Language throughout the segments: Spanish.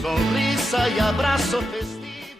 sonrisa y abrazo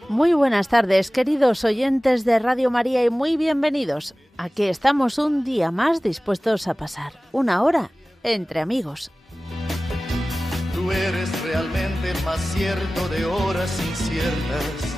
Muy buenas tardes, queridos oyentes de Radio María, y muy bienvenidos. Aquí estamos un día más dispuestos a pasar una hora entre amigos. Tú eres realmente más cierto de horas inciertas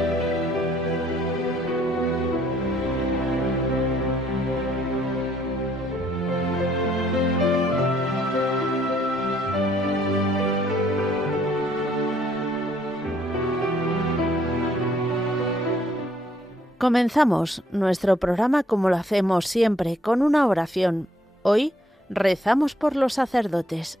Comenzamos nuestro programa como lo hacemos siempre, con una oración. Hoy rezamos por los sacerdotes.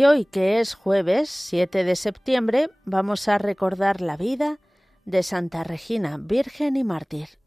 Y hoy, que es jueves 7 de septiembre, vamos a recordar la vida de Santa Regina, Virgen y Mártir.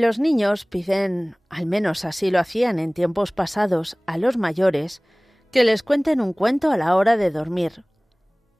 Los niños piden, al menos así lo hacían en tiempos pasados, a los mayores, que les cuenten un cuento a la hora de dormir.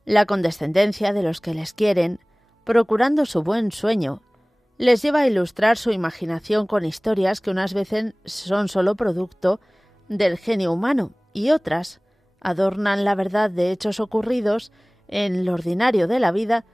La condescendencia de los que les quieren, procurando su buen sueño, les lleva a ilustrar su imaginación con historias que unas veces son solo producto del genio humano y otras adornan la verdad de hechos ocurridos en lo ordinario de la vida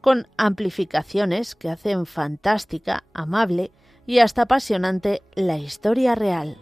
con amplificaciones que hacen fantástica, amable y hasta apasionante la historia real.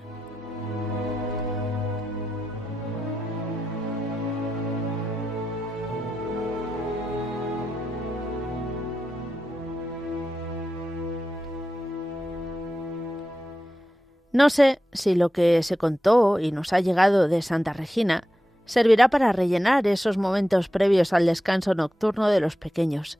No sé si lo que se contó y nos ha llegado de Santa Regina servirá para rellenar esos momentos previos al descanso nocturno de los pequeños,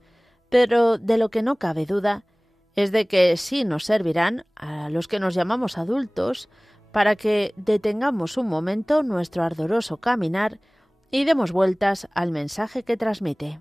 pero de lo que no cabe duda es de que sí nos servirán a los que nos llamamos adultos para que detengamos un momento nuestro ardoroso caminar y demos vueltas al mensaje que transmite.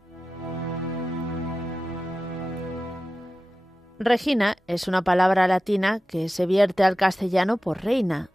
Regina es una palabra latina que se vierte al castellano por reina.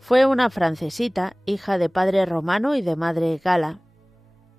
Fue una francesita, hija de padre romano y de madre gala.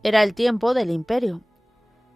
Era el tiempo del imperio.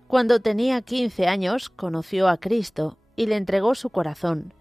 Cuando tenía 15 años conoció a Cristo y le entregó su corazón,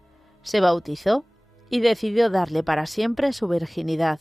se bautizó y decidió darle para siempre su virginidad.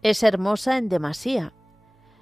Es hermosa en demasía.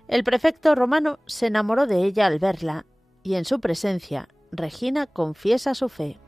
El prefecto romano se enamoró de ella al verla, y en su presencia Regina confiesa su fe.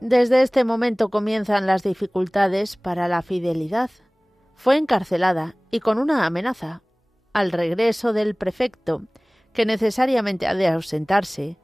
Desde este momento comienzan las dificultades para la fidelidad. Fue encarcelada y con una amenaza. Al regreso del prefecto que necesariamente ha de ausentarse,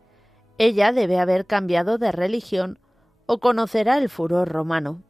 ella debe haber cambiado de religión o conocerá el furor romano.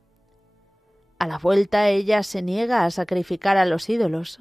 A la vuelta ella se niega a sacrificar a los ídolos.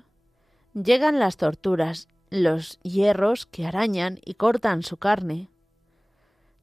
Llegan las torturas, los hierros que arañan y cortan su carne.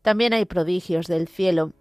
También hay prodigios del cielo.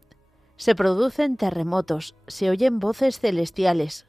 Se producen terremotos, se oyen voces celestiales.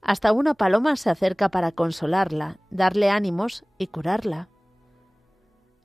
Hasta una paloma se acerca para consolarla, darle ánimos y curarla.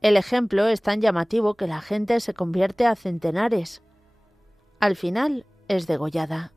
El ejemplo es tan llamativo que la gente se convierte a centenares. Al final es degollada.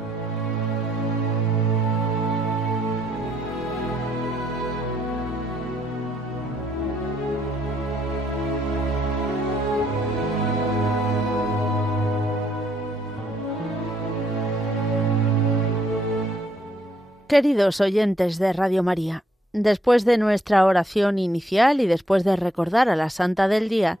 Queridos oyentes de Radio María, después de nuestra oración inicial y después de recordar a la Santa del Día,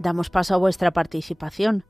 damos paso a vuestra participación.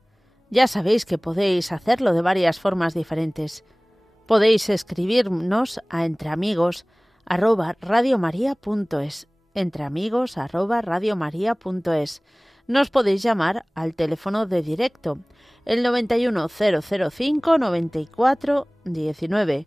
Ya sabéis que podéis hacerlo de varias formas diferentes. Podéis escribirnos a entreamigos arroba entreamigos Nos podéis llamar al teléfono de directo el 91005 94 19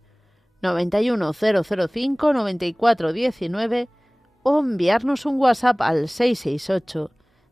91005 9419 o enviarnos un WhatsApp al 668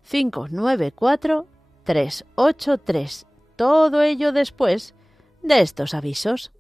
594 383. Todo ello después de estos avisos.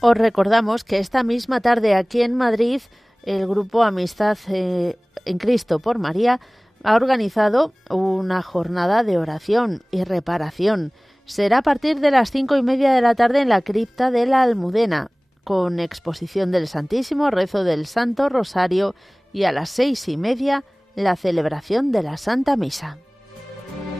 Os recordamos que esta misma tarde aquí en Madrid el grupo Amistad eh, en Cristo por María ha organizado una jornada de oración y reparación. Será a partir de las cinco y media de la tarde en la cripta de la Almudena, con exposición del Santísimo, rezo del Santo Rosario y a las seis y media la celebración de la Santa Misa.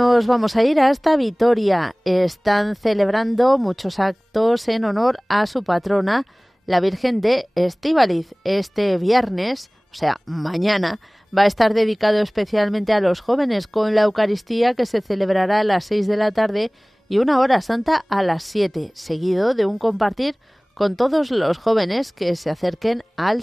Nos vamos a ir hasta Vitoria. Están celebrando muchos actos en honor a su patrona, la Virgen de Estíbaliz. Este viernes, o sea, mañana, va a estar dedicado especialmente a los jóvenes con la Eucaristía que se celebrará a las 6 de la tarde y una hora santa a las 7, seguido de un compartir con todos los jóvenes que se acerquen al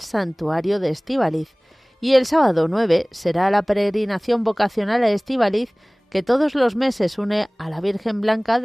santuario de Estíbaliz. Y el sábado 9 será la peregrinación vocacional a Estíbaliz que todos los meses une a la Virgen Blanca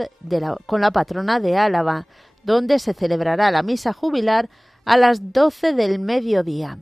con la patrona de Álava, donde se celebrará la misa jubilar a las 12 del mediodía.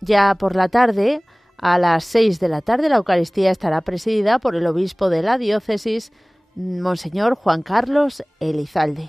Ya por la tarde, a las 6 de la tarde, la Eucaristía estará presidida por el obispo de la diócesis, Monseñor Juan Carlos Elizalde.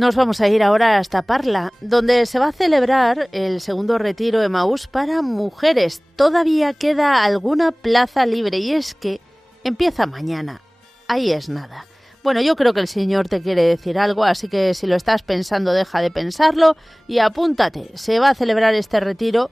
Nos vamos a ir ahora hasta Parla, donde se va a celebrar el segundo retiro Emaús para mujeres. Todavía queda alguna plaza libre y es que empieza mañana. Ahí es nada. Bueno, yo creo que el Señor te quiere decir algo, así que si lo estás pensando, deja de pensarlo y apúntate. Se va a celebrar este retiro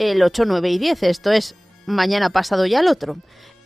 el 8, 9 y 10, esto es mañana pasado ya el otro.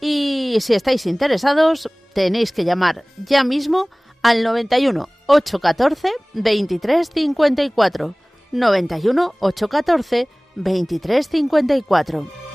Y si estáis interesados, tenéis que llamar ya mismo al 91 814 23 54. 91 814 23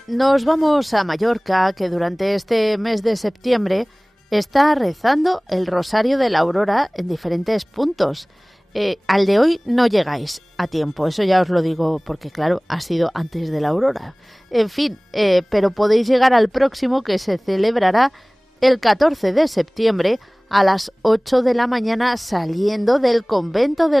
nos vamos a Mallorca, que durante este mes de septiembre está rezando el Rosario de la Aurora en diferentes puntos. Eh, al de hoy no llegáis a tiempo, eso ya os lo digo porque claro, ha sido antes de la aurora. En fin, eh, pero podéis llegar al próximo que se celebrará el 14 de septiembre a las 8 de la mañana saliendo del convento de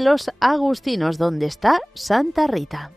los agustinos donde está Santa Rita.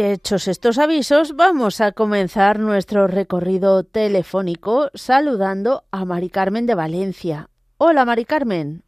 Y hechos estos avisos, vamos a comenzar nuestro recorrido telefónico saludando a Mari Carmen de Valencia. Hola, Mari Carmen.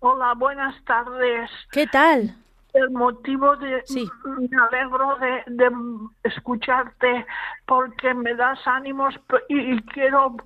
Hola, buenas tardes. ¿Qué tal? El motivo de... Sí. Me alegro de, de escucharte porque me das ánimos y quiero...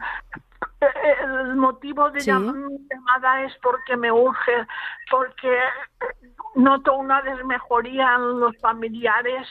El motivo de Sí. llamada es porque me urge, porque noto una desmejoría en los familiares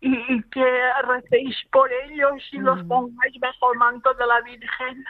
y, y que recéis por ellos y los Mm. pongáis bajo el manto de la Virgen.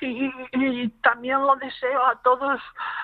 Y, y también lo deseo a todos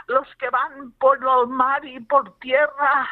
los que van por el mar y por tierra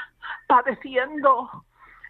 padeciendo,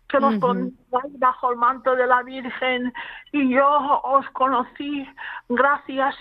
que los pongáis bajo el manto de la Virgen. Y yo os conocí gracias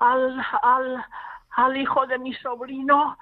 al, al, al hijo de mi sobrino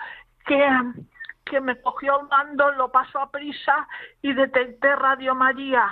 que, que me cogió el mando, lo pasó a prisa y detecté Radio María.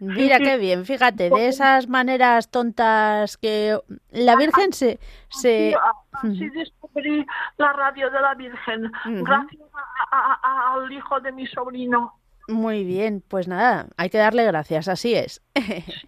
Mira sí. qué bien, fíjate, de esas maneras tontas que la Virgen se... se... Así, así descubrí la radio de la Virgen, gracias a- a- a- al hijo de mi sobrino. Muy bien, pues nada, hay que darle gracias, así es.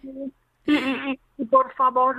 Y, y- y, por favor,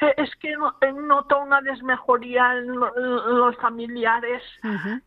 eh, es que no- noto una desmejoría en, lo- en los familiares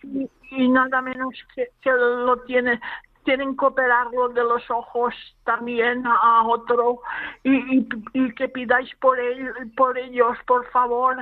y, y nada menos que, que lo tiene. Tienen que operarlo de los ojos también a otro y, y, y que pidáis por, él, por ellos, por favor.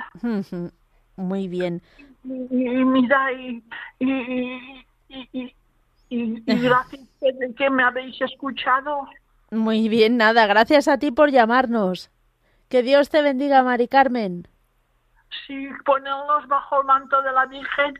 Muy bien. y, y mira y y, y, y, y- y- y gracias que, que me habéis escuchado Muy bien, nada, gracias a ti por llamarnos. Que Dios te bendiga, Mari Carmen. sí ponerlos bajo el manto de la Virgen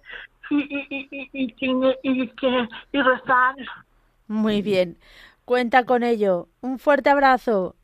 y y, y, y, y, que- y que y rezar Muy bien. Cuenta con ello. Un fuerte abrazo.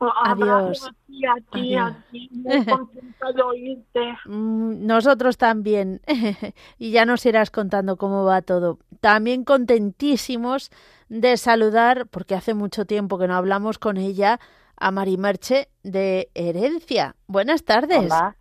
Adiós. Abrazo a ti, a ti, a Adiós. ti. muy contenta de oírte Nosotros también. y ya nos irás contando cómo va todo. También contentísimos de saludar, porque hace mucho tiempo que no hablamos con ella, a Marimerche de Herencia. Buenas tardes. Hola,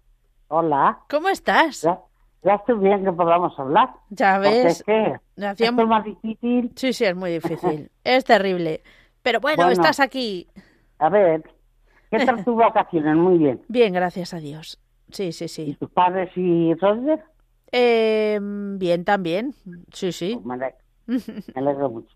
hola. ¿Cómo estás? Ya, ya estoy bien que podamos hablar. Ya Porque ves. es que me hacía esto es más difícil. Sí, sí, es muy difícil. es terrible. Pero bueno, Bueno. estás aquí. A ver, ¿qué tal tus vacaciones? Muy bien. Bien, gracias a Dios. Sí, sí, ¿Y sí. tus padres y Roger? Eh, bien también. Sí, sí. Pues me ale- me alegro mucho.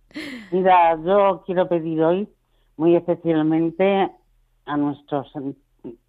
Mira, yo quiero pedir hoy muy especialmente a nuestro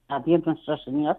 a Dios nuestro Señor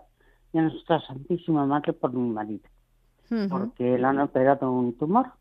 y a nuestra Santísima Madre por mi marido, porque le han operado un tumor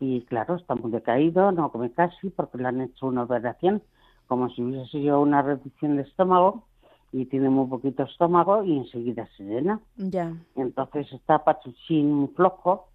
y claro, está muy decaído, no come casi porque le han hecho una operación como si hubiese sido una reducción de estómago y tiene muy poquito estómago y enseguida se llena. Ya. Entonces está pachuchín muy flojo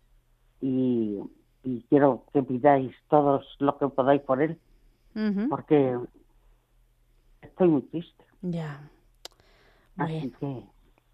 y, y quiero que pidáis todos lo que podáis por él porque estoy muy triste. Ya. Así que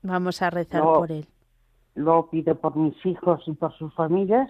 vamos a rezar por él. lo pido por mis hijos y por sus familias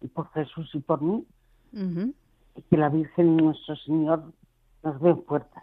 y por Jesús y por mí y que la Virgen y nuestro Señor nos den fuerzas.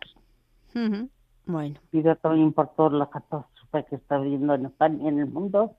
Ujú. Bueno. Pido también por todos los catástrofes que está viviendo en España y en el mundo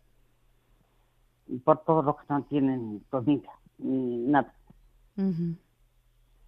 y por todos los que no tienen comida ni nada. Ujú.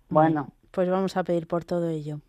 Bueno, Pues vamos a pedir por todo ello.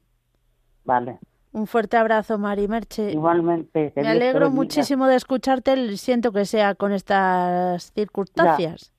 vale. Un fuerte abrazo, Mari Merche. Igualmente. Me alegro muchísimo de escucharte. Siento que sea con estas circunstancias.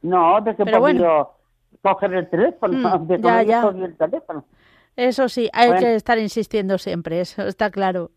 No, de que Pero he bueno. coger el teléfono, Mm, de ya, ya. el teléfono. Eso sí, hay Bueno. que estar insistiendo siempre, eso está claro.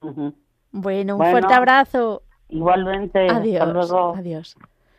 Bueno, un Bueno. fuerte abrazo. Igualmente, Adiós. hasta luego. Adiós.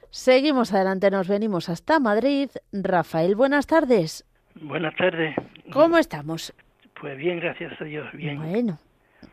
Seguimos adelante, nos venimos hasta Madrid. Rafael, buenas tardes. Buenas tardes. ¿Cómo estamos? Pues bien, gracias a Dios, bien. Bueno,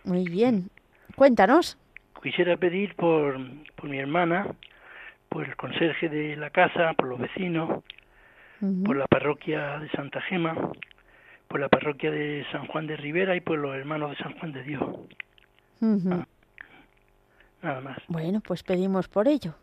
muy bien. Cuéntanos. Quisiera pedir por, por mi hermana, por el conserje de la casa, por los vecinos, por la parroquia de Santa Gema, por la parroquia de San Juan de Rivera y por los hermanos de San Juan de Dios. Ujú. Nada más. Bueno, pues pedimos por ello.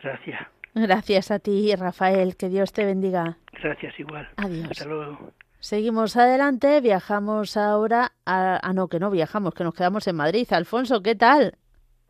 Gracias. Gracias a ti, Rafael. Que Dios te bendiga. Gracias igual. Adiós. Hasta luego. Seguimos adelante, viajamos ahora a... Ah, no, que no viajamos, que nos quedamos en Madrid. Alfonso, ¿qué tal?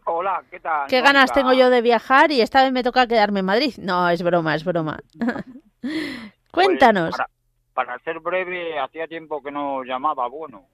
Hola, ¿qué tal? ¿Qué ganas tengo yo de viajar y esta vez me toca quedarme en Madrid? No, es broma, es broma. Cuéntanos. Pues, para, ser breve, hacía tiempo que no llamaba, bueno,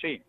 sí.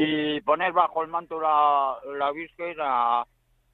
Y poner bajo el manto la, la Virgen a,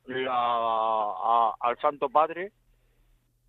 la, a- al Santo Padre,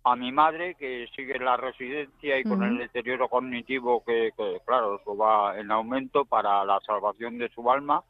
a mi madre, que sigue en la residencia y con el deterioro cognitivo que, que, claro, eso va en aumento para la salvación de su alma.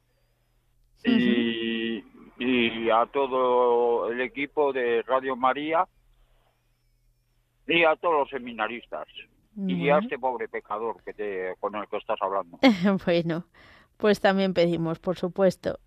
y, y a todo el equipo de Radio María y a todos los seminaristas y a este pobre pecador que te, con el que estás hablando. bueno, pues también pedimos, por supuesto.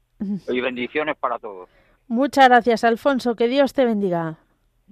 Y bendiciones para todos. Muchas gracias, Alfonso. Que Dios te bendiga.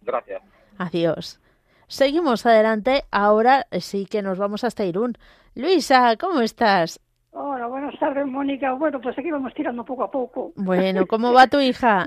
Gracias. Adiós. Seguimos adelante. Ahora sí que nos vamos hasta Irún. Luisa, ¿cómo estás? Hola, buenas tardes, Mónica. Bueno, pues aquí vamos tirando poco a poco. Bueno, ¿cómo va tu hija?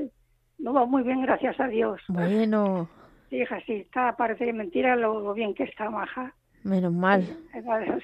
No va muy bien, gracias a Dios. Bueno, Sí, hija, sí, está, parece mentira lo, lo bien que está Maja. Menos mal.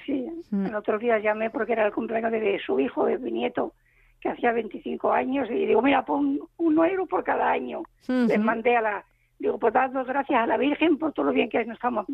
Sí, Mm. el otro día llamé porque era el cumpleaños de su hijo, de mi nieto, que hacía 25 años, y digo, mira, pon un euro por cada año. Les mandé a la... Digo, pues dando gracias a la Virgen por todo lo bien que nos, estamos,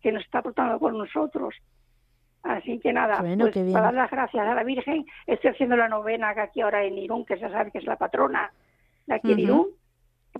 que nos está portando con nosotros. Así que nada, Bueno, pues para dar las gracias a la Virgen, estoy haciendo la novena que aquí ahora en Irún, que se sabe que es la patrona de aquí de. Irún.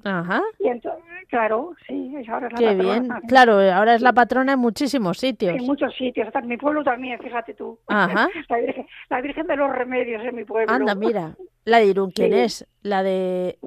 Ajá, Y entonces, claro, sí, ahora es la qué patrona. bien. también. Claro, ahora es la patrona en muchísimos sitios. En muchos sitios, hasta en mi pueblo también, fíjate tú. Ajá. La Virgen, la Virgen de los Remedios en mi pueblo. Anda, mira. La de Irún, ¿quién Sí. es? La de...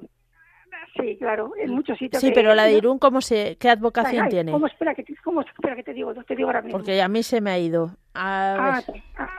Sí, claro, en muchos sitios. Sí, pero la de Irún, ¿cómo se... ¿qué advocación Ay, tiene? ¿Cómo espera que te, cómo espera que te digo? Te digo ahora mismo. Porque a mí se me ha ido. A Ah, ver. ah,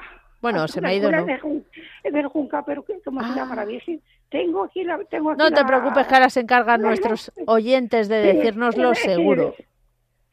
Bueno, ah, se me ha ido, ¿no? Es del Junca, pero ¿qué- ¿cómo se Ah. llama la Virgen? Tengo aquí la... Tengo aquí No te preocupes, que ahora se encargan nuestros oyentes de decírnoslo seguro.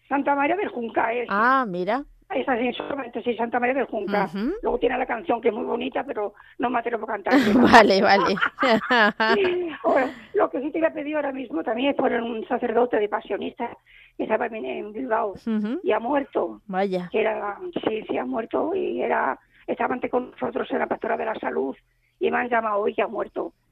Santa María del Junca es. Ah, mira. Esa sí, solamente sí, Santa María del Junca. Luego tiene la canción que es muy bonita, pero no me atrevo a cantar. Vale, vale. Ahora, lo que sí te voy a pedir ahora mismo también es por un sacerdote de pasionista que estaba en- Bilbao y ha muerto. Vaya. que era, sí, sí ha muerto y era, estaba antes con nosotros en la pastora de la salud y me han llamado hoy que ha muerto.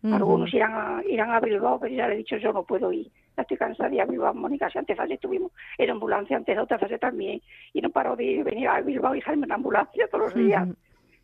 Algunos irán a, irán a Bilbao, pero ya le he dicho yo no puedo ir. Ya estoy cansada de ir a Bilbao, Mónica. Si antes fase estuvimos en ambulancia, antes de otra fase también. Y no paro de venir a Bilbao y dejarme en ambulancia todos los días.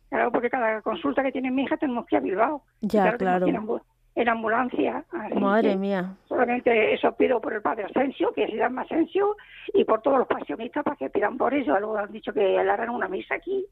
Claro, porque cada consulta que tiene mi hija tenemos que ir a Bilbao. Ya, claro. En, ambu- en ambulancia. así Madre mía. Solamente eso pido por el padre Asensio, que se llama Asensio, y por todos los pasionistas para que pidan por ello. Luego han dicho que le harán una misa aquí.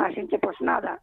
Así que pues nada,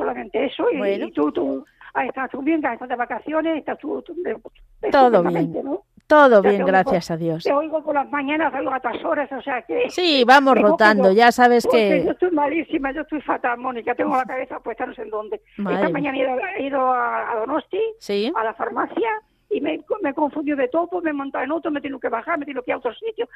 solamente eso. Y, Bueno. y tú, tú, ahí estás tú bien, que estás de vacaciones, estás tú, tú de- de- Todo bien. ¿no? Todo bien, gracias a Dios. Te oigo por las mañanas, oigo a otras horas, o sea que... Sí, vamos que rotando. yo- Ya sabes porque yo que... estoy malísima, yo estoy fatal, Mónica, tengo la cabeza puesta no sé en dónde. Madre Esta mañana he ido, he ido a, a Donosti, Sí. a la farmacia y me, me confundió de todo, pues me he montado en otro, me tengo que bajar, me tengo que ir a otro sitio,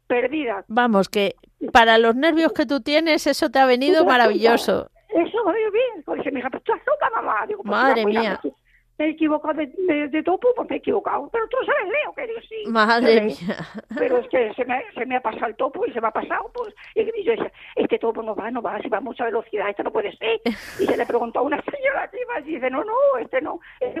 perdida. Vamos, que para los nervios que tú tienes, eso te ha venido ¿Tú te das maravilloso. Eso me veo bien. Pues dice mi hija, pero tú loca, mamá. Digo, pues Madre ya, pues mía. pues, me he equivocado de, de, de topo, pues me he equivocado. Pero tú sabes, Leo, que digo, sí. Madre mía. Pero es que se me, se me ha pasado el topo y se me ha pasado, pues. Y yo decía, este topo no va, no va, si va a mucha velocidad, esto no puede ser. Y se le preguntó a una señora que iba y dice, no, no, este no, este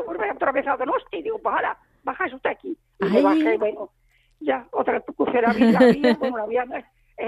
vuelve otra vez a Donosti. Y digo, pues ahora, baja usted aquí. Y me Ay. bajé, bueno, ya, otra vez la vía, bueno, la vía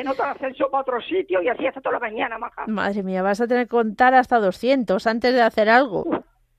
en otro ascenso para otro sitio y así hasta toda la mañana, maja. Madre mía, vas a tener que contar hasta 200 antes de hacer algo.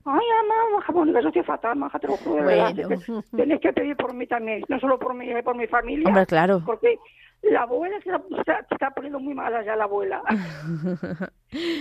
Ay, mamá, maja, Mónica, yo estoy fatal, maja, te lo juro, de verdad. Bueno. Es que pedir por mí también, no solo por mí, eh, por mi familia. Hombre, claro. Porque la abuela se está, se está poniendo muy mala ya, la abuela.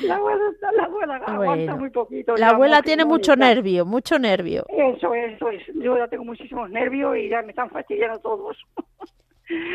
la abuela, está- la abuela aguanta Bueno. muy poquito. La abuela tiene mucho nervio, mucho nervio. Eso, eso es. Yo ya tengo muchísimos nervios y ya me están fastidiando todos.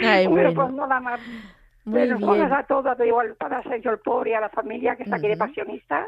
Ay, bueno, bueno. pues nada más. Muy Pero bien. a todas, te digo, al padre Sergio, el pobre, y a la familia que está aquí de pasionista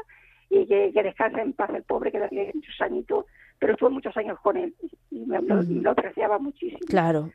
y que, que descanse en paz el pobre, que ya tiene muchos añitos, pero estuve muchos años con él y me, lo, lo apreciaba muchísimo. Claro.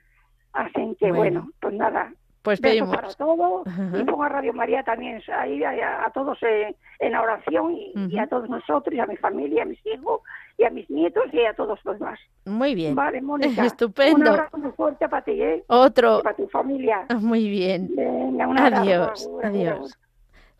Así que Bueno. bueno, pues nada. Pues pedimos. para todos Ajá. y pongo a Radio María también ahí a, a todos eh, en la oración y, y a todos nosotros y a mi familia, a mis hijos y a mis nietos y a todos los demás. Muy bien. Vale, Mónica. Estupendo. Un abrazo muy fuerte para ti, ¿eh? Otro. Y para tu familia. Muy bien. Venga, un abrazo. Adiós. Adiós.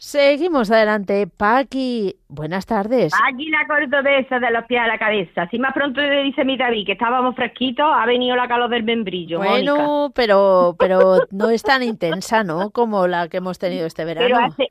Seguimos adelante. Paqui, buenas tardes. Aquí la cordobesa de los pies a la cabeza. Si más pronto le dice mi David que estábamos fresquitos, ha venido la calor del membrillo, Mónica. Bueno, pero, pero no es tan intensa, ¿no? Como la que hemos tenido este Pero, verano. hace-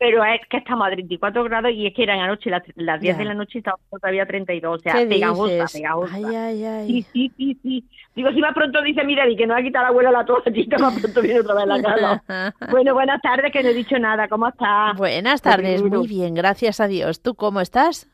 pero es que estamos a 34 grados y es que eran anoche las, las 10 Ya. de la noche y estábamos todavía a 32. O sea, ¿Qué pegajosa, pegajosa. Ay, ay, ay. Sí, sí, sí, sí. Digo, si más pronto dice mi David que no ha quitado la abuela la toallita, más pronto viene otra vez la calor. bueno, buenas tardes, que no he dicho nada. ¿Cómo estás? Buenas tardes, muy bien, gracias a Dios. ¿Tú cómo estás?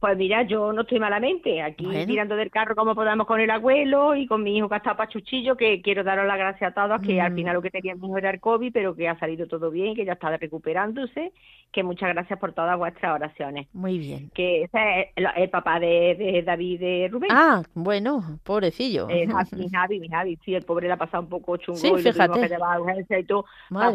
Pues mira, yo no estoy malamente, aquí Bueno. tirando del carro como podamos con el abuelo y con mi hijo que ha estado pachuchillo, que quiero daros las gracias a todos, que al Mm. final lo que tenía mi hijo era el COVID, pero que ha salido todo bien, que ya está recuperándose, que muchas gracias por todas vuestras oraciones. Muy bien. Que ese es el, el papá de, de David de Rubén. Ah, bueno, pobrecillo. Eh, Javi, Javi, Javi, sí, el pobre le ha pasado un poco chungo Sí, y lo fíjate. que llevar a urgencia y todo Madre.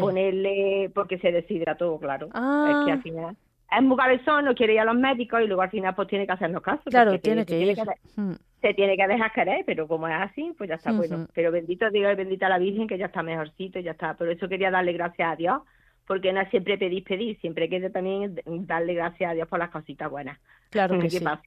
ponerle, porque se deshidrató, claro. Ah. Es que al final es muy cabezón, no quiere ir a los médicos y luego al final pues tiene que hacernos caso. Claro, tiene que ir. de- Mm, se tiene que dejar querer, pero como es así, pues ya está bueno. Ujú. Pero bendito Dios y bendita la Virgen que ya está mejorcito ya está. Por eso quería darle gracias a Dios, porque no siempre pedir, pedir, siempre quiere también darle gracias a Dios por las cositas buenas. Claro que ¿Qué sí. pasa?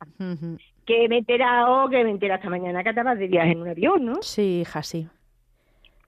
Que me he enterado, que me he enterado esta mañana que te vas de viaje en un avión, ¿no? Sí, hija, sí.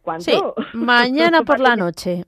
¿Cuánto? Sí, mañana por la noche.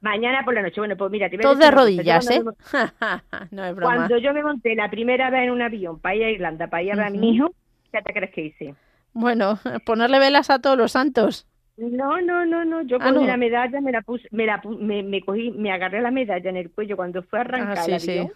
Mañana por la noche. Bueno, pues mira, te voy a Todos decir de rodillas, ¿eh? me- no es broma. Cuando yo me monté la primera vez en un avión para ir a Irlanda, para ir a ver a mi hijo, ¿qué te crees que hice? Bueno, ponerle velas a todos los santos. No, no, no, no. Yo Ah, cogí no. la medalla, me la puse, me la me, me cogí, me agarré la medalla en el cuello cuando fue a arrancar Ah, sí, el sí.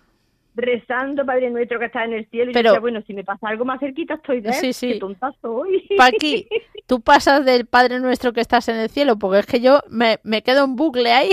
rezando Padre Nuestro que está en el cielo. Pero- decía, bueno, si me pasa algo más cerquita estoy de él, Sí, sí. qué tonta soy. Paqui, tú pasas del Padre Nuestro que estás en el cielo, porque es que yo me, me quedo en bucle ahí.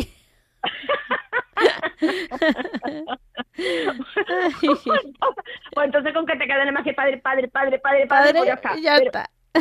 Pues entonces con que te quedan más que padre, padre, padre, padre, padre, pues ya está. ya Pero- está.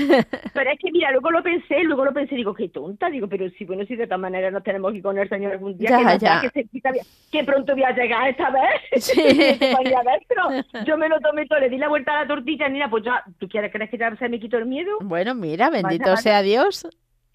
Pero es que mira, luego lo pensé, luego lo pensé, digo, qué tonta, digo, pero sí, bueno, si de todas maneras nos tenemos que ir con el Señor algún día, Ya, que, ya. que, a- que pronto voy a llegar esta vez, Sí. A ver, pero yo me lo tomé todo, le di la vuelta a la tortilla, mira, pues ya, ¿tú quieres crees que ya se me quitó el miedo? Bueno, mira, bendito sea Dios.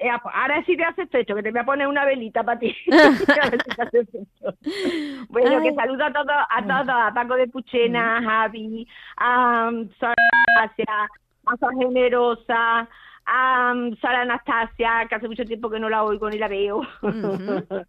Eh, ahora sí te hace esto, que te voy a poner una velita para ti. Bueno, que saludo a todos, a todos, a Paco de Puchena, a Javi, a um, Sara Anastasia, a Sara Generosa, a um, Sara Anastasia, que hace mucho tiempo que no la oigo ni la veo.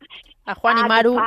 A Juan y Maru.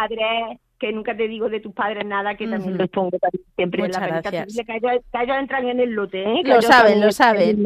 Que nunca te digo de tus padres nada, que también Ujú. los pongo también siempre Muchas en la gracias. Que ellos, que ellos entran en el lote, ¿eh? Que Lo saben, lo saben.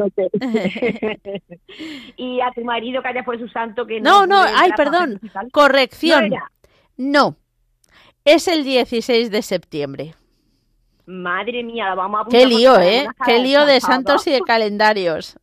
y a tu marido que haya fue su santo que No, no, pude ay, perdón. Corrección. No. No. Es el 16 de septiembre. Madre mía, la vamos a apuntar Qué lío, ¿eh? Qué lío de santos y de calendarios.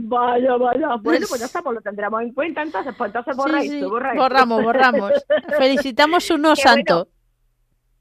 Vaya, vaya. Bueno, pues ya está, pues lo tendremos en cuenta entonces. Pues entonces borra Sí, sí, esto, borra esto. Borramos, borramos. Felicitamos un no Qué santo.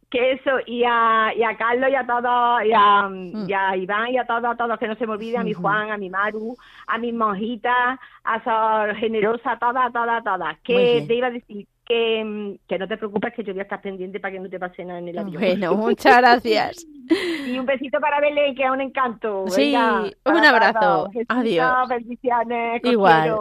Que eso, y a, y a Carlos y a todos, y a, Mm. y a Iván y a todos, a todos, que no se me olvide, a mi. Juan, a mi Maru, a mis monjitas, a Sor Generosa, a todas, a todas, a todas. Que te iba a decir que, que no te preocupes que yo voy a estar pendiente para que no te pase nada en el avión. Bueno, muchas gracias. y un besito para Belén, que es un encanto. Sí, Venga, un abrazo. Adiós. Bendiciones. Igual,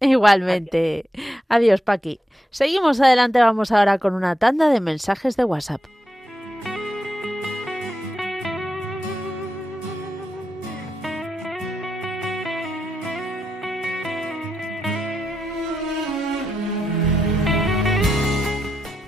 igualmente. Adiós, Paqui. Seguimos adelante, vamos ahora con una tanda de mensajes de WhatsApp.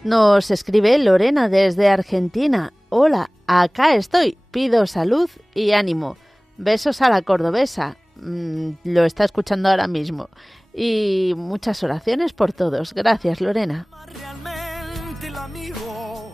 Nos escribe Lorena desde Argentina. Hola, acá estoy. Pido salud y ánimo. Besos a la cordobesa. Mm, lo está escuchando ahora mismo. Y muchas oraciones por todos. Gracias, Lorena. realmente el amigo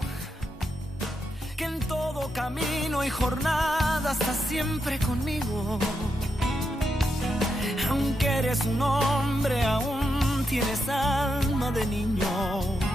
que en todo camino y jornada está siempre conmigo. Aunque eres un hombre, aún tienes alma de niño.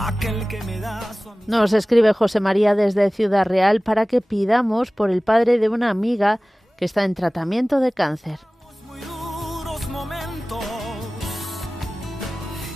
Aquel que me da su. Nos escribe José María desde Ciudad Real para que pidamos por el padre de una amiga que está en tratamiento de cáncer. muy duros momentos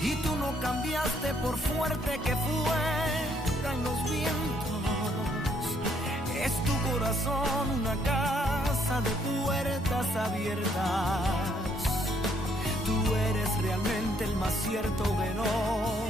y tú no cambiaste por fuerte que fueran los vientos. Es tu corazón una casa de puertas abiertas. Tú eres realmente el más cierto inciertas.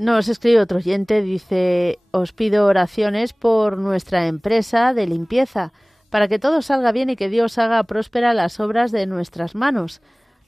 Nos escribe otro oyente, dice, os pido oraciones por nuestra empresa de limpieza, para que todo salga bien y que Dios haga próspera las obras de nuestras manos.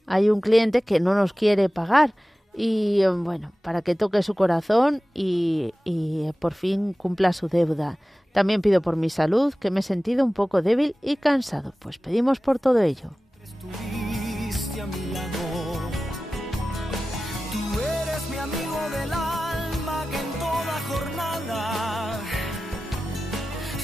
Hay un cliente que no nos quiere pagar y, eh, bueno, para que toque su corazón y, y, eh, por fin cumpla su deuda. También pido por mi salud, que me he sentido un poco débil y cansado. Pues pedimos por todo ello.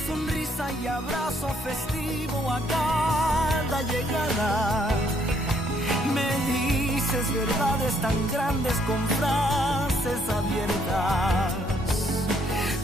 sonrisa y abrazo festivo a cada llegada. Verdades tan grandes con frases abiertas.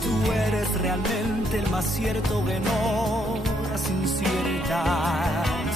Tú eres realmente el más cierto que no horas inciertas.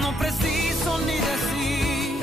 No preciso ni decir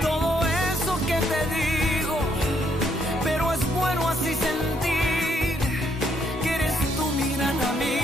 todo eso que te digo, pero es bueno así sentir que eres tú mi gran amigo.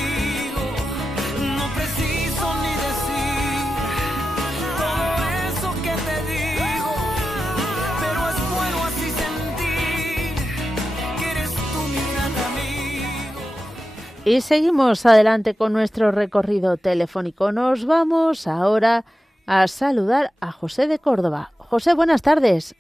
Y seguimos adelante con nuestro recorrido telefónico. Nos vamos ahora a saludar a José de Córdoba. José, buenas tardes.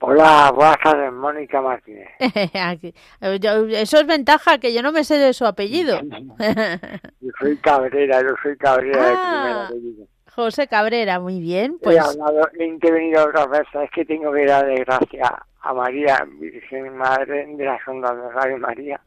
Hola, buenas tardes, Mónica Martínez. Aquí- yo- Eso es ventaja, que yo no me sé de su apellido. Yo soy Cabrera, yo soy Cabrera de Ah, primer apellido. José Cabrera, muy bien. He Pues hablado, he intervenido otras veces, es que tengo que darle gracias a María, Virgen Madre de la Sonda de Radio María,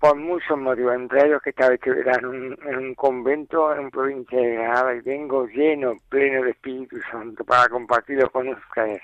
por muchos motivos, entre ellos que estaba hecho era en un, en un convento en provincia de Granada y vengo lleno, pleno de Espíritu Santo para compartirlo con ustedes.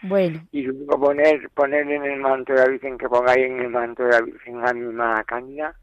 bueno, Y luego poner, poner en el manto de la Virgen, que pongáis en el manto de la Virgen a mi Cándida,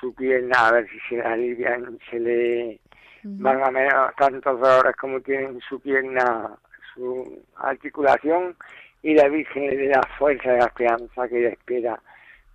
su pierna, a ver si se le alivian, se le van a menos tantos dolores como tiene en su pierna, su articulación, y la Virgen le da fuerza de la esperanza que ella espera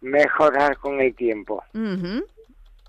mejorar con el tiempo.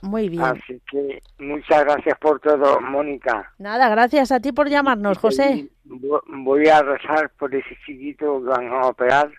muy bien. Así que muchas gracias por todo, Mónica. Nada, gracias a ti por llamarnos, José. Vo- Voy a rezar por ese chiquito que van a operar,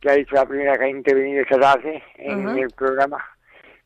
que ha dicho la primera que ha intervenido esta tarde en el programa,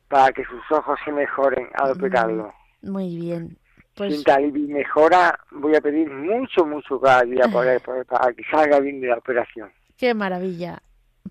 para que sus ojos se mejoren al operarlo. Muy bien. Pues Si mejora, voy a pedir mucho, mucho cada día por él, para que salga bien de la operación. qué maravilla.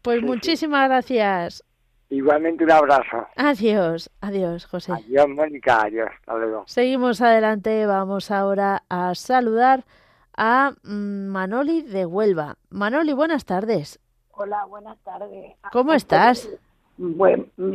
Pues Sí, sí. muchísimas gracias. Igualmente un abrazo. Adiós, adiós, José. Adiós, Mónica. Adiós. Hasta luego. Seguimos adelante, vamos ahora a saludar a mm, Manoli de Huelva. Manoli, buenas tardes. Hola, buenas tardes. ¿Cómo estás? Buen, mm,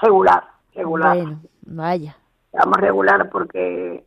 regular, regular. Bueno, vaya. Vamos regular porque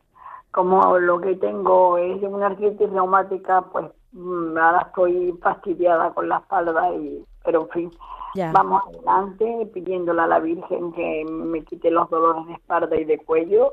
como lo que tengo es una artritis reumática, pues mm, ahora estoy fastidiada con la espalda, y, pero en fin, Ya. vamos adelante pidiéndole a la Virgen que me quite los dolores de espalda y de cuello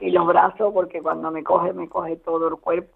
y los brazos, porque cuando me coge, me coge todo el cuerpo.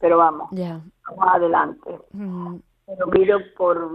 Pero vamos, Ya. vamos adelante. Mm, Pero pido por,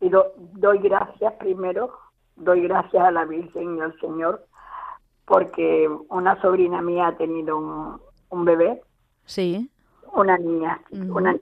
pido, doy gracias primero, doy gracias a la Virgen y al Señor, porque una sobrina mía ha tenido un, un bebé, Sí. una niña, una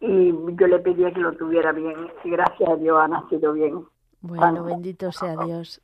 y yo le pedía que lo tuviera bien, y gracias a Dios ha nacido bien. Bueno, bendito sea Dios.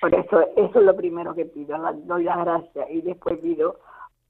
Por eso, eso es lo primero que pido, doy las gracias y después pido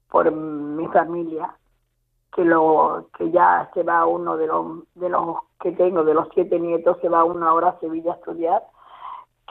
por mi familia, que lo que ya se va uno de los de los que tengo, de los siete nietos, se va uno ahora a Sevilla a estudiar,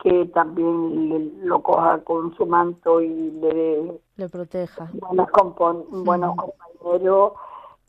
que también le- lo coja con su manto y le Le proteja. buenos, compon- buenos compañeros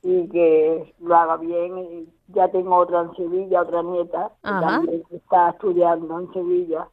y que lo haga bien. Ya tengo otra en Sevilla, otra nieta, que también está estudiando en Sevilla.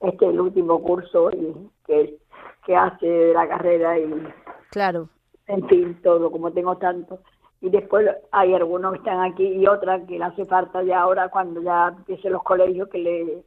Este es el último curso y que, que hace la carrera y, Claro. en fin, todo, como tengo tanto. Y después hay algunos que están aquí y otras que le hace falta ya ahora, cuando ya empiecen los colegios, que le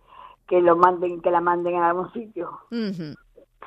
que lo manden, que la manden a algún sitio.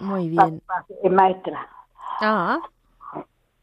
Muy bien. Es maestra. Ah,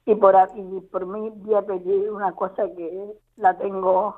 Y por, y por mí voy a pedir una cosa que la tengo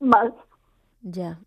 mal. ya.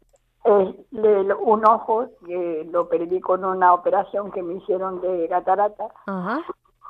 Es de un ojo que lo perdí con una operación que me hicieron de catarata Ajá.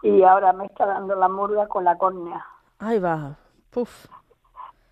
y ahora me está dando la murga con la córnea. Ahí va. Puf.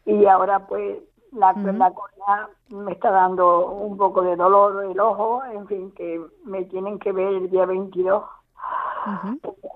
Y ahora pues la, la córnea me está dando un poco de dolor el ojo, en fin, que me tienen que ver el día 22.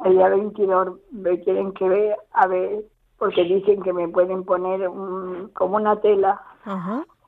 El día 22 me tienen que ver, a ver, porque dicen que me pueden poner un- como una tela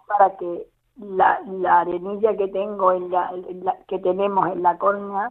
para que la, la arenilla que tengo en la, en la- que tenemos en la córnea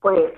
pues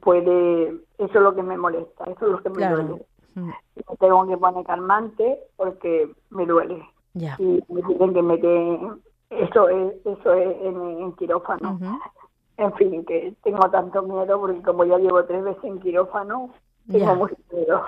puede eso es lo que me molesta eso es lo que me Claro. duele. Me tengo que poner calmante porque me duele. Y me tienen que meter eso es eso es en, en quirófano. En fin que tengo tanto miedo porque como ya llevo tres veces en quirófano tengo Ya. mucho miedo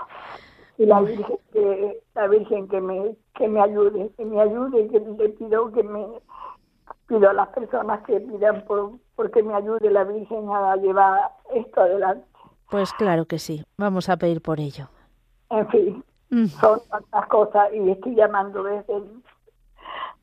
y la virgen que la virgen que me que me ayude que me ayude que le pido que me pido a las personas que pidan por porque me ayude la virgen a llevar esto adelante Pues claro que sí. Vamos a pedir por ello. en fin Mm, son tantas cosas y estoy llamando desde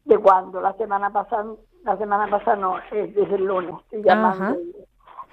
de cuando la semana pasada la semana pasada no es desde el lunes estoy llamando Ajá.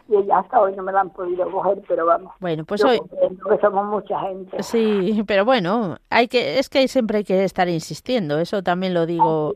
y, y ella hasta hoy no me la han podido coger pero vamos Bueno, pues yo hoy que somos mucha gente sí, pero bueno, hay que es que siempre hay que estar insistiendo. Eso también lo digo,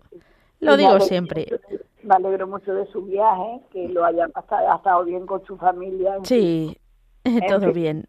lo Y me digo siempre. me alegro mucho de su viaje que lo haya pasado ha estado bien con su familia fin, Sí, todo fin. bien.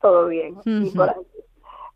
todo bien y por aquí,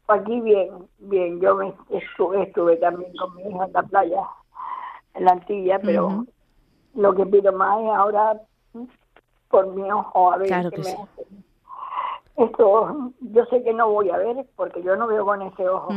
por aquí bien bien yo me estuve, estuve también con mi hija en la playa en la Antilla pero lo que pido más es ahora por mi ojo a ver Claro qué que me sí. hacen. esto yo sé que no voy a ver porque yo no veo con ese ojo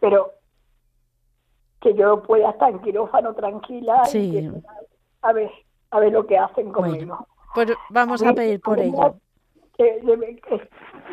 pero que yo pueda estar en quirófano tranquila y Sí. que- a ver a ver lo que hacen conmigo Pues vamos a pedir por ello. que-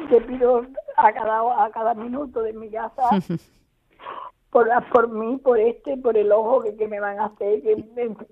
que pido a cada a cada minuto de mi casa por por mí por este por el ojo que, que me van a hacer que, en fin.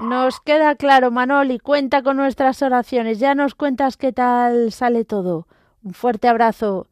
Nos queda claro, Manoli, cuenta con nuestras oraciones. Ya nos cuentas qué tal sale todo. Un fuerte abrazo.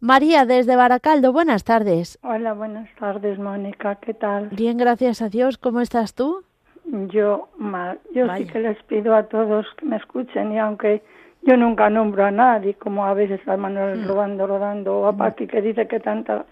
María, desde Baracaldo, buenas tardes. Hola, buenas tardes, Mónica. ¿Qué tal? Bien, gracias a Dios. ¿Cómo estás tú? Yo mal. Yo Vaya. sí que les pido a todos que me escuchen y aunque yo nunca nombro a nadie, como a veces a Manuel Mm. Robando Rodando o a Paqui que dice que tanta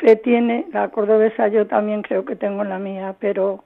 fe tiene, la cordobesa yo también creo que tengo la mía, pero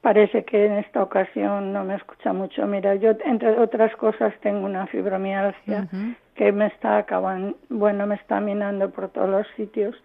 parece que en esta ocasión no me escucha mucho. Mira, yo entre otras cosas tengo una fibromialgia que me está acabando, bueno, me está minando por todos los sitios.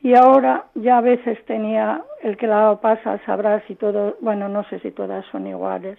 Y ahora ya a veces tenía, el que la pasa sabrá si todo, bueno, no sé si todas son iguales.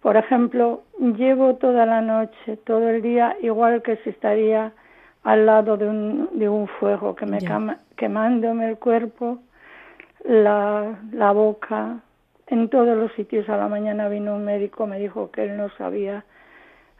Por ejemplo, llevo toda la noche, todo el día, igual que si estaría al lado de un, de un fuego que me quemándome el cuerpo, la, la boca, en todos los sitios. A la mañana vino un médico, me dijo que él no sabía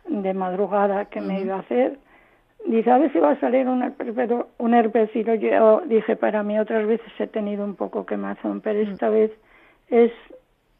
de madrugada qué me iba a hacer. Dice, a ver si va a salir un herpes, un herpes. Y yo dije, para mí otras veces he tenido un poco quemazón, pero esta vez es,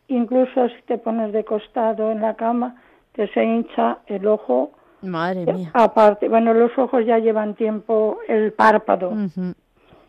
incluso si te pones de costado en la cama, te se hincha el ojo. Madre mía. Aparte, bueno, los ojos ya llevan tiempo, el párpado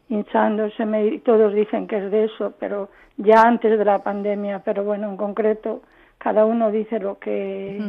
hinchándose, me, todos dicen que es de eso, pero ya antes de la pandemia, pero bueno, en concreto, cada uno dice lo que...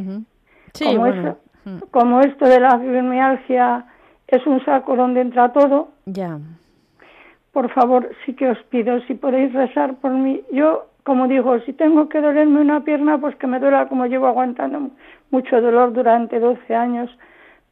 Sí, como, bueno. eso- como esto de la fibromialgia es un saco donde entra todo, Ya. por favor, sí que os pido, si podéis rezar por mí. Yo, como digo, si tengo que dolerme una pierna, pues que me duela como llevo aguantando mucho dolor durante 12 años.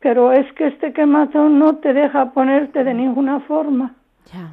Pero es que este quemazón no te deja ponerte de ninguna forma. Ya.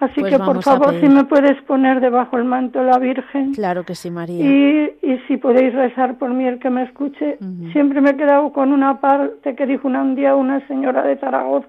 Así Pues que, por favor, si me puedes poner debajo el manto la Virgen. Claro que sí, María. Y, y si podéis rezar por mí, el que me escuche. Siempre me he quedado con una parte que dijo una- un día una señora de Zaragoza,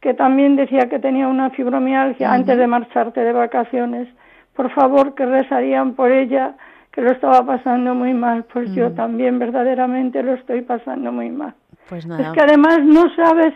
que también decía que tenía una fibromialgia antes de marcharte de vacaciones. Por favor, que rezarían por ella, que lo estaba pasando muy mal. Pues yo también verdaderamente lo estoy pasando muy mal. Pues nada. Es que además no sabes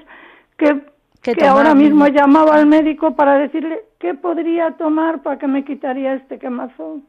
que, ¿Qué que ahora tomar, mismo niña? llamaba al médico para decirle qué podría tomar para que me quitaría este quemazón.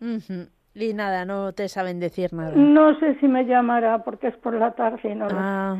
Ujú. Y nada, no te saben decir nada. No sé si me llamará porque es por la tarde y no lo sé. Ah,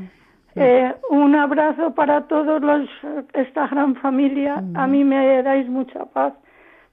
Eh, un abrazo para todos los esta gran familia. A mí me dais mucha paz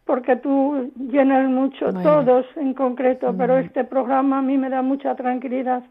porque tú llenas mucho, Bueno. todos en concreto, pero este programa a mí me da mucha tranquilidad.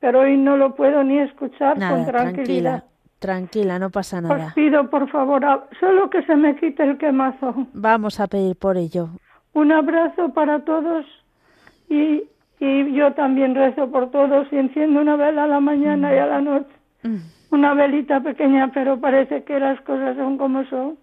Pero hoy no lo puedo ni escuchar nada, con tranquilidad. tranquila. Tranquila, no pasa Os nada. pido por favor, a- solo que se me quite el quemazón. Vamos a pedir por ello. Un abrazo para todos y, y yo también rezo por todos y enciendo una vela a la mañana y a la noche. Una velita pequeña, pero parece que las cosas son como son.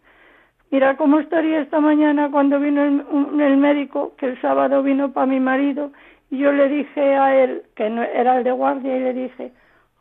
Mira cómo estaría esta mañana cuando vino el, un- el médico, que el sábado vino para mi marido, y yo le dije a él, que no, era el de guardia, y le dije,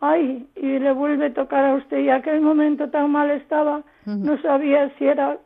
ay, y le vuelve a tocar a usted, y aquel momento tan mal estaba, no sabía si era,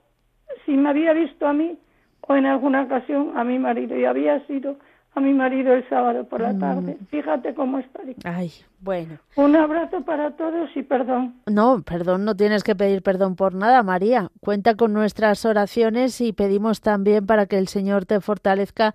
si me había visto a mí o en alguna ocasión a mi marido, y había sido a mi marido el sábado por la tarde. Fíjate cómo estaría. Ay, bueno. Un abrazo para todos y perdón. No, perdón, no tienes que pedir perdón por nada, María. Cuenta con nuestras oraciones y pedimos también para que el Señor te fortalezca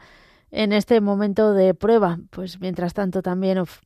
en este momento de prueba. Pues mientras tanto también of-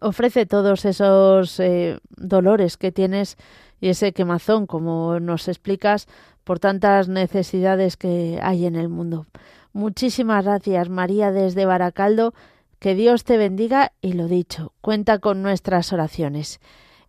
ofrece todos esos eh, dolores que tienes y ese quemazón, como nos explicas, por tantas necesidades que hay en el mundo. Muchísimas gracias, María, desde Baracaldo. Que Dios te bendiga y lo dicho, cuenta con nuestras oraciones.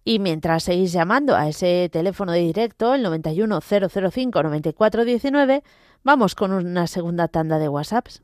Y mientras seguís llamando a ese teléfono de directo, el 91005-9419, vamos con una segunda tanda de WhatsApps.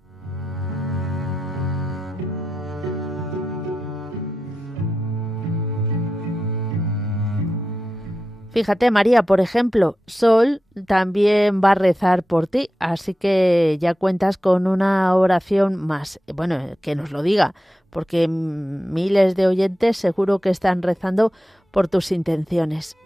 Fíjate, María, por ejemplo, Sol también va a rezar por ti, así que ya cuentas con una oración más. Bueno, que nos lo diga, porque miles de oyentes seguro que están rezando por tus intenciones.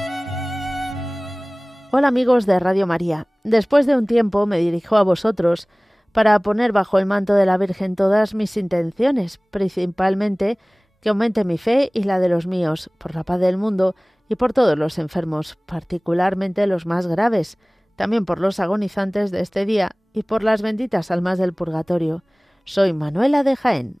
Hola amigos de Radio María. Después de un tiempo me dirijo a vosotros para poner bajo el manto de la Virgen todas mis intenciones, principalmente que aumente mi fe y la de los míos, por la paz del mundo y por todos los enfermos, particularmente los más graves, también por los agonizantes de este día y por las benditas almas del purgatorio. Soy Manuela de Jaén.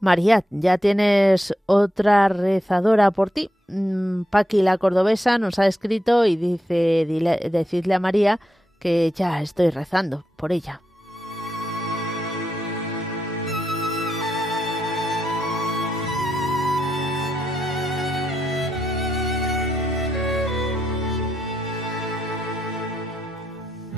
María, ya tienes otra rezadora por ti. Mm, Paqui la cordobesa nos ha escrito y dice decidle a María que ya estoy rezando por ella.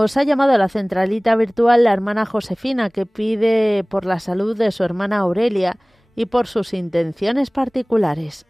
Nos ha llamado a la centralita virtual la hermana Josefina, que pide por la salud de su hermana Aurelia y por sus intenciones particulares.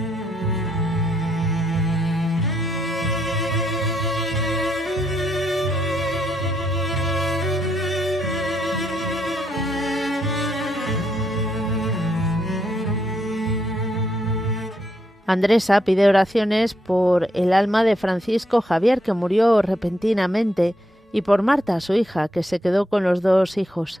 Andresa pide oraciones por el alma de Francisco Javier, que murió repentinamente, y por Marta, su hija, que se quedó con los dos hijos.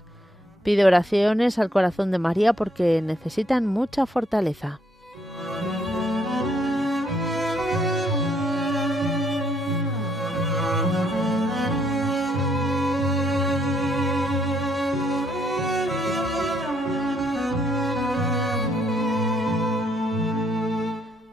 Pide oraciones al corazón de María porque necesitan mucha fortaleza.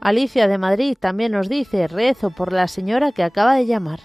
Alicia de Madrid también nos dice, rezo por la señora que acaba de llamar.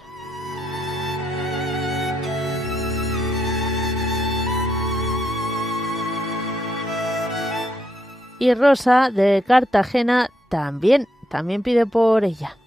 Y Rosa de Cartagena también, también pide por ella.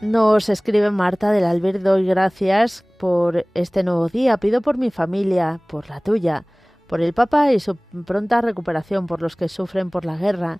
Nos escribe Marta del Albert, doy gracias por este nuevo día. Pido por mi familia, por la tuya, por el Papa y su pronta recuperación, por los que sufren por la guerra,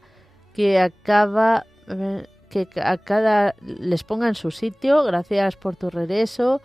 que acaba eh, que a cada les ponga en su sitio. Gracias por tu regreso.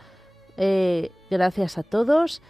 Eh, gracias a todos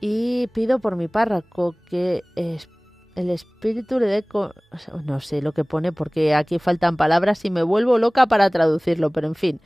y pido por mi párroco que el espíritu le dé no sé lo que pone porque aquí faltan palabras y me vuelvo loca para traducirlo, pero en fin,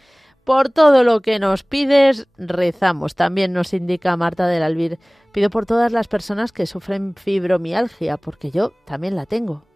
por todo lo que nos pides, rezamos. También nos indica Marta del Albir, pido por todas las personas que sufren fibromialgia, porque yo también la tengo.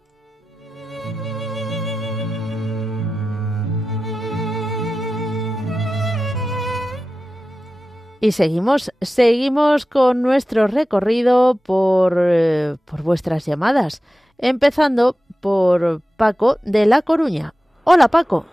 Y seguimos, seguimos con nuestro recorrido por, eh, por vuestras llamadas, empezando por Paco de La Coruña. Hola Paco.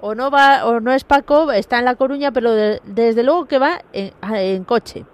O no va, o no es Paco, está en La Coruña, pero desde luego que va en, coche.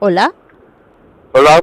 Hola. Hola.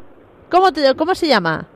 ¿Cómo, te, ¿Cómo se llama?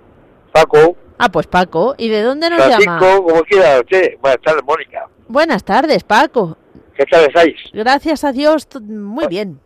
Paco. Ah, pues Paco. ¿Y de dónde nos llama? como quiera Buenas tardes, Mónica. Buenas tardes, Paco. ¿Qué tal estáis? Gracias a Dios, muy bien.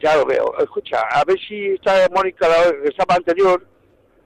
Ya lo veo. Escucha, a ver si está Mónica, la que estaba anterior,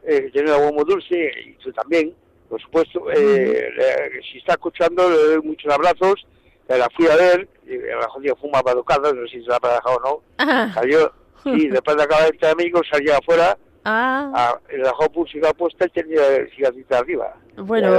eh, tiene algo muy dulce, y tú también, por supuesto. Eh, si está escuchando, le doy muchos abrazos. la fui a ver, y la jodida fuma baducada, no sé si se la ha dejado o no. Salió, y después de acabar este amigo, salió afuera, ah. a, le dejó pulsera puesta y tenía cigarrita arriba. Bueno.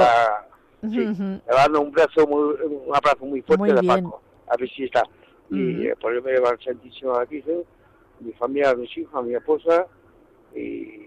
sí, le dando un, brazo muy, un abrazo muy fuerte de Paco a ver si está. Y eh, por eso me lleva al Santísimo aquí, mi familia, mis hijos, mi esposa, y,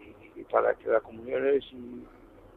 para que las comuniones y,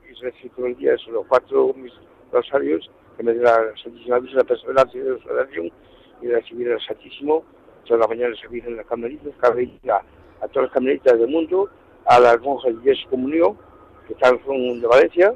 y el día, son los cuatro mis rosarios, que me dé la Santísima Virgen, la perseverancia de la oración y recibir al Santísimo. Toda la mañana se en las cameritas, cada día a todas las cameritas del mundo, a las monjas de comunión, que están de Valencia,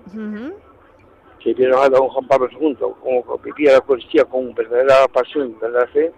que vieron a don Juan Pablo II, como vivía la Eucaristía con verdadera pasión, verdadera fe,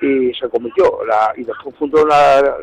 y se convirtió. La, y después fundó la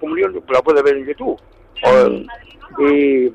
Comunión, la puede ver en YouTube. y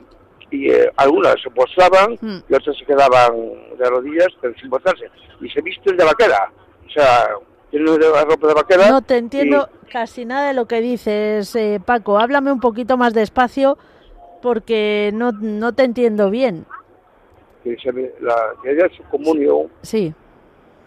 y eh, algunas se postraban mm. y otras se quedaban de rodillas, pero sin postrarse. Y se visten de vaquera. O sea, tienen la ropa de vaquera. No te entiendo casi nada de lo que dices, eh, Paco. Háblame un poquito más despacio porque no, no te entiendo bien que se, la que su comunión, sí.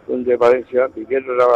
donde Valencia, viviendo la,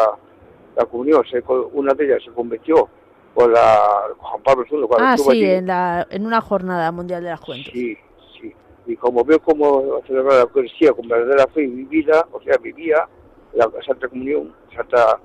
la comunión, se, una de ellas se convirtió con la Juan Pablo II. ah, sí, en, la, en una jornada mundial de la juventud. Sí, sí. Y como veo cómo celebrar la Eucaristía con verdadera fe y vivida, o sea, vivía la Santa Comunión, Santa,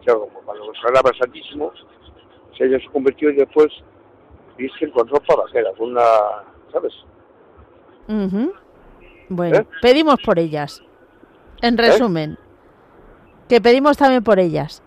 o sea, como cuando sagraba el Santísimo, se ella se convirtió y después viste con ropa vaquera, con una, ¿sabes? mhm bueno, ¿Eh? pedimos por ellas. En ¿Eh? resumen, que pedimos también por ellas.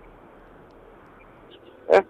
¿Eh?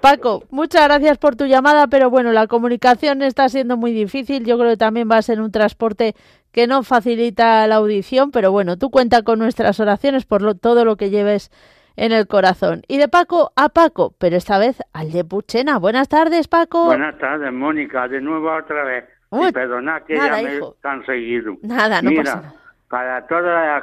Paco, muchas gracias por tu llamada, pero bueno, la comunicación está siendo muy difícil. Yo creo que también va a ser un transporte que no facilita la audición, pero bueno, tú cuenta con nuestras oraciones por todo lo que lleves en el corazón. Y de Paco a Paco, pero esta vez al de Puchena. Buenas tardes, Paco. Buenas tardes, Mónica. De nuevo otra vez. Y perdona que ya me tan seguido. Nada, no Mira, pasa nada. para toda la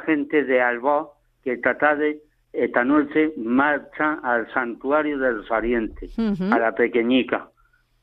gente de Albó, que esta tarde, esta noche, marcha al santuario del Sariente, Ujú. a la pequeñica,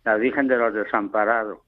la Virgen de los Desamparados,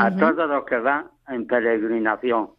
a todos los que van en peregrinación,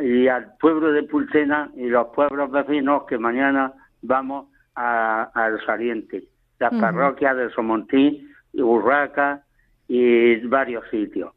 y al pueblo de Pulsena y los pueblos vecinos que mañana vamos a- al Sariente, las Ujú. parroquias de Somontí, Urraca y varios sitios.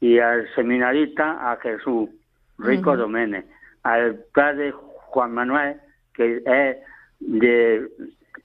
Y al seminarista, a Jesús Rico Ujú. Doménez, al padre Juan Manuel, que es de,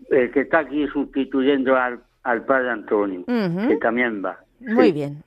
el que está aquí sustituyendo al, al padre Antonio, que también va. Muy Sí. bien.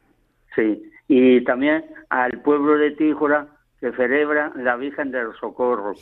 Sí, y también al pueblo de Tíjora que celebra la Virgen del Socorro.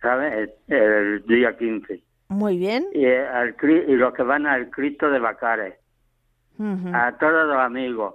¿sabes? El, el día 15. Muy bien. Y, eh, al, y los que van al Cristo de Bacares, a todos los amigos.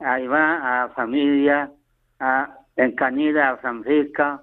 Ahí va a familia, a, en Cañida, a Francisca,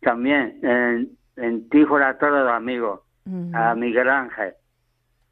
también en, en Tíjora a todos los amigos, a Miguel Ángel,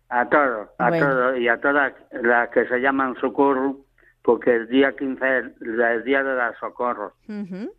a todos, a Bueno. todos, y a todas las que se llaman Socorro, porque el día 15 es el día de la Socorro, Ujú.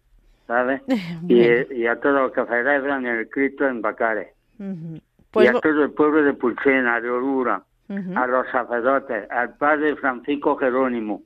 ¿sabes? Bueno. y, y a todos los que celebran el Cristo en Bacares. Y Pues a todo el pueblo de Pulsena, de Orura, a los sacerdotes, al padre Francisco Jerónimo,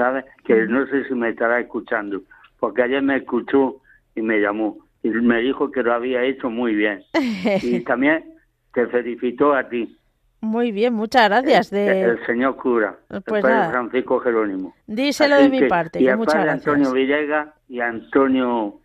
¿sabes? Que no sé si me estará escuchando, porque ayer me escuchó y me llamó y me dijo que lo había hecho muy bien. Y también te felicitó a ti, Muy bien, muchas gracias. De... el señor cura, el Pues padre nada. Francisco Jerónimo. Díselo Así de mi parte, Y al muchas padre gracias. Antonio Villegas y Antonio,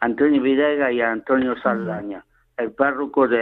Antonio Villegas y Antonio Saldaña, el párroco de,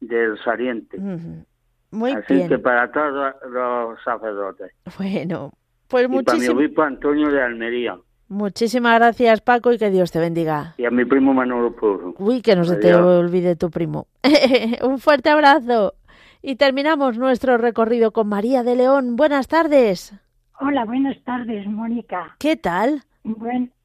del Sariente. Ujú. Muy Así bien. que para todos los sacerdotes. Bueno, pues Y para mi muchísimas obispo Antonio de Almería muchísimas gracias, Paco, y que Dios te bendiga. y a mi primo Manolo Porro. Uy, que no se te olvide tu primo. Un fuerte abrazo. Y terminamos nuestro recorrido con María de León. Buenas tardes. Hola, buenas tardes, Mónica. ¿Qué tal? Buen-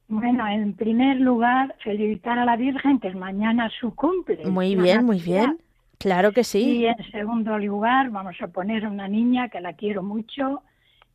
bueno, en primer lugar, felicitar a la Virgen, que es mañana su cumple. Muy bien, muy bien. Claro que sí. Y en segundo lugar, vamos a poner a una niña que la quiero mucho,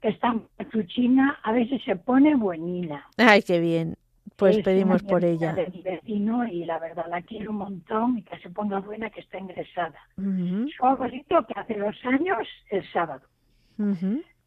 que está en Cachuchina, a veces se pone buenina. Ay, qué bien. Pues Es pedimos por ella. de mi vecino y la verdad la quiero un montón y que se ponga buena, que está ingresada. Ujú, Su abuelito que hace dos años, el sábado.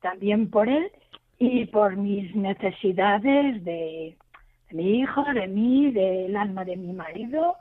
también por él y por mis necesidades de, de mi hijo, de mí, del alma de mi marido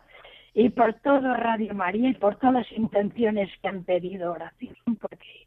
y por todo Radio María y por todas las intenciones que han pedido oración, porque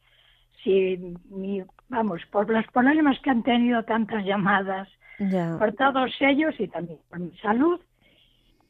si mi, vamos, por los problemas que han tenido tantas llamadas, Ya. por todos ellos y también por mi salud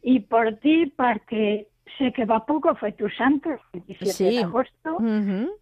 y por ti, porque sé que va poco, fue tu santo, el 27 Sí. de agosto,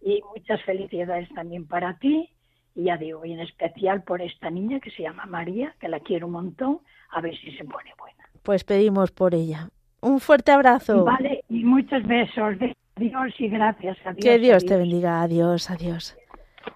y muchas felicidades también para ti. Y ya digo, y en especial por esta niña que se llama María, que la quiero un montón, a ver si se pone buena. Pues pedimos por ella. Un fuerte abrazo. Vale, y muchos besos. de Dios y gracias a Dios. Que Dios te adiós. bendiga. Adiós, adiós.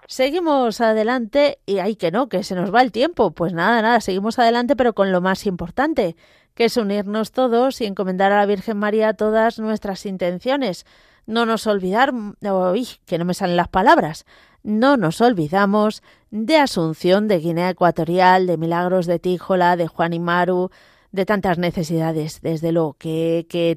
Seguimos adelante y ay que no, que se nos va el tiempo. Pues nada, nada, seguimos adelante pero con lo más importante, que es unirnos todos y encomendar a la Virgen María todas nuestras intenciones. No nos olvidar, uy, que no me salen las palabras, no nos olvidamos de Asunción, de Guinea Ecuatorial, de Milagros de Tíjola, de Juan y Maru, de tantas necesidades, desde luego, que, que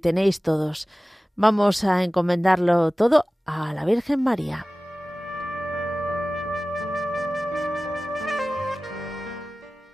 tenéis todos. Vamos a encomendarlo todo a la Virgen María.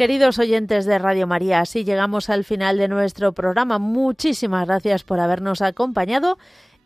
Queridos oyentes de Radio María, así llegamos al final de nuestro programa. Muchísimas gracias por habernos acompañado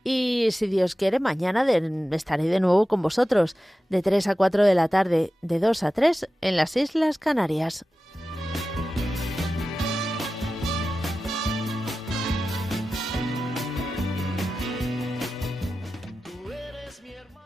Y si Dios quiere, mañana estaré de nuevo con vosotros, de 3 a 4 de la tarde, de 2 a 3 en las Islas Canarias.